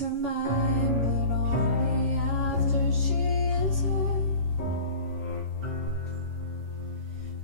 her mind, but only after she is heard.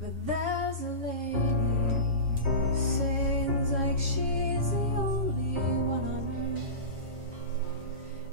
But there's a lady who sings like she's the only one on earth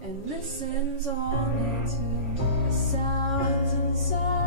and listens only to the sounds inside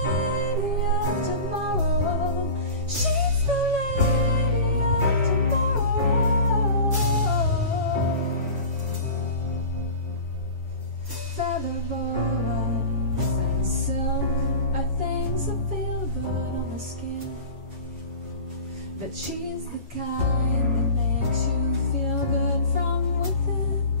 But she's the kind that makes you feel good from within.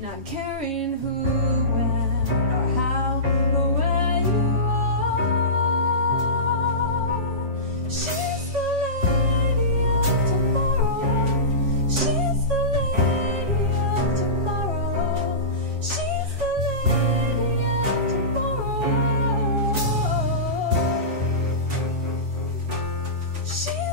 Not caring who, when, or how,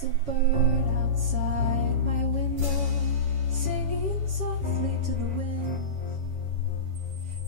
There's a bird outside my window singing softly to the wind.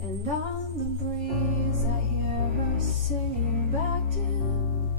And on the breeze, I hear her singing back to him.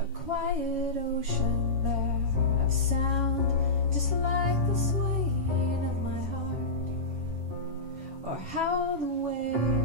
A quiet ocean there of sound, just like the swaying of my heart, or how the waves